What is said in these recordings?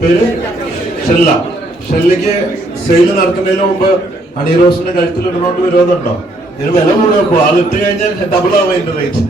പേര്? ഷെല്ല. ഷെല്ലയ്ക്ക് സെയിൽ നടക്കുന്നതിന് മുമ്പ് അണിറോസിന്റെ കഴുത്തിൽ ഇടുന്നോണ്ട് വിരോധമുണ്ടോ ഇതിന് വില കൂടുതൽ അത് ഇട്ട് കഴിഞ്ഞാൽ ഡബിൾ ആവും അതിന്റെ റേറ്റ്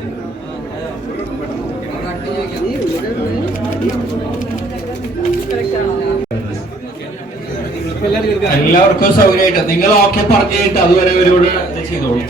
എല്ലാവർക്കും സൗകര്യമായിട്ട്. നിങ്ങൾ ഓക്കെ പറഞ്ഞിട്ട് അതുവരെ ഇവരോട് ചെയ്തോളൂ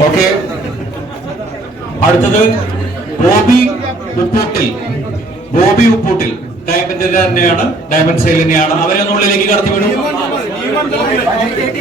ഓക്കെ അടുത്തത് ബോബി ഉപ്പൂട്ടിൽ. ബോബി ഉപ്പൂട്ടിൽ. ഡയമണ്ട് തന്നെയാണ് ഡയമണ്ട് സെയിൽ തന്നെയാണ്. അവരെ ഉള്ളിലേക്ക് കടത്തി വിടും.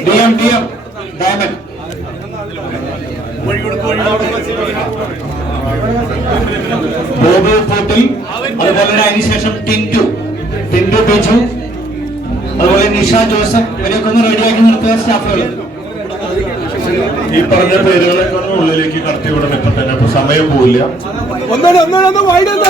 D M D M diamond Bobby Upputtil അതുപോലെ തന്നെ അതിനുശേഷം ടിന്റു. ടിന്റു ബിജു അതുപോലെ നിഷ ജോസഫ് ഇവരെയൊക്കെ ഒന്ന് റെഡിയാക്കി നിർത്തുക സ്റ്റാഫുകൾ ഈ പറഞ്ഞ ഒന്ന് ഉള്ളിലേക്ക് കടത്തി വിടണം ഇപ്പൊ തന്നെ. അപ്പൊ സമയം പോവില്ല.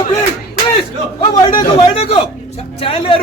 പ്ലീസ് പ്ലീസ് ചാനലുകാർ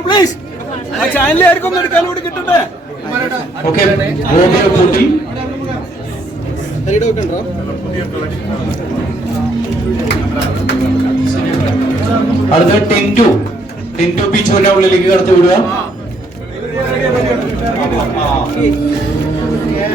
ആ ചാനലുകാർക്ക് ഒന്ന് എടുക്കാൻ കൂടി കിട്ടണ്ടേ ഓക്കെ ബോബി ഉപ്പൂട്ടിൽ അടുത്ത ടിന്റു ടിന്റു ബിജുവിന്റെ ഉള്ളിലേക്ക് കടത്തി വിടുക.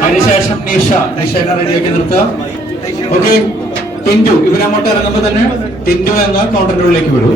അതിനുശേഷം നിഷ നിഷനെ റെഡിയാക്കി നിർത്തുക. ഓക്കെ ടിന്റു ഇവരങ്ങോട്ട് ഇറങ്ങുമ്പോ തന്നെ ടിന്റു എന്ന കൗണ്ടറിന്റെ ഉള്ളിലേക്ക് വിടും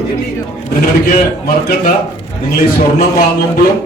ഇതിനൊരിക്കൽ മറക്കണ്ട. നിങ്ങൾ ഈ സ്വർണം വാങ്ങുമ്പോഴും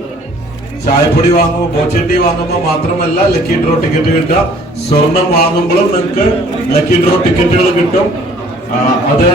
ചായപ്പൊടി വാങ്ങുമ്പോൾ ബോച്ചട്ടി വാങ്ങുമ്പോൾ മാത്രമല്ല ലക്കി ഡ്രോ ടിക്കറ്റ് കിട്ടുക. സ്വർണം വാങ്ങുമ്പോഴും നിങ്ങൾക്ക് ലക്കി ഡ്രോ ടിക്കറ്റുകൾ കിട്ടും. അത്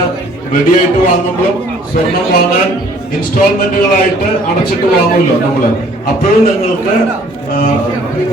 റെഡി ആയിട്ട് വാങ്ങുമ്പോഴും സ്വർണം വാങ്ങാൻ ഇൻസ്റ്റാൾമെന്റുകളായിട്ട് അടച്ചിട്ട് വാങ്ങുമല്ലോ നമ്മൾ. അപ്പോഴും നിങ്ങൾക്ക്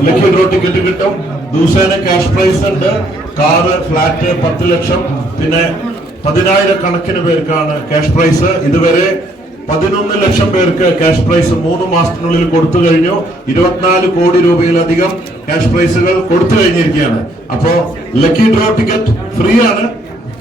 ലക്കി ഡ്രോ ടിക്കറ്റ് കിട്ടും. ദിവസേന ക്യാഷ് പ്രൈസ് ഉണ്ട്. കാറ് ഫ്ലാറ്റ് പത്ത് ലക്ഷം. പിന്നെ പതിനായിരക്കണക്കിന് പേർക്കാണ് ക്യാഷ് പ്രൈസ് ഇതുവരെ പതിനൊന്ന് ലക്ഷം പേർക്ക് ക്യാഷ് പ്രൈസ് മൂന്ന് മാസത്തിനുള്ളിൽ കൊടുത്തു കഴിഞ്ഞു. ഇരുപത്തിനാല് കോടി രൂപയിലധികം ക്യാഷ് പ്രൈസുകൾ കൊടുത്തു കഴിഞ്ഞിരിക്കുകയാണ്. അപ്പോ ലക്കി ഡ്രോ ടിക്കറ്റ് ഫ്രീ ആണ്.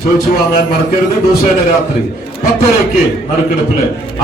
ചോദിച്ചു വാങ്ങാൻ മറക്കരുത്. ദിവസേന രാത്രി പത്തരയ്ക്ക് നറുക്കെടുപ്പിൽ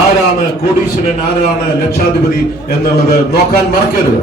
ആരാണ് കോടീശ്വരൻ ആരാണ് ലക്ഷാധിപതി എന്നുള്ളത് നോക്കാൻ മറക്കരുത്.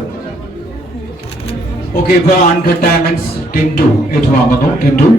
ഓക്കെ ഇപ്പൊ അൺകട്ട് ഡയമണ്ട്സ് ടിന്റു ഏറ്റുവാങ്ങുന്നു ടിന്റു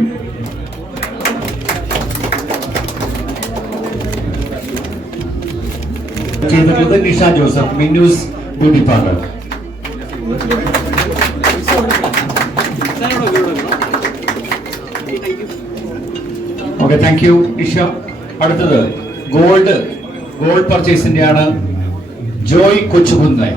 ചെയ്തിട്ടുള്ളത് Nisha Joseph Minnoos beauty parlour. Okay thank you Nisha അടുത്തത് ഗോൾഡ് ഗോൾഡ് പർച്ചേസിന്റെ ആണ് ജോയ് കൊച്ചുകുന്നേ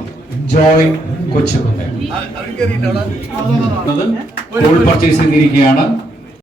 ജോയ് കൊച്ചുകുന്നേ ഗോൾഡ് പർച്ചേസ് ചെയ്തിരിക്കുകയാണ്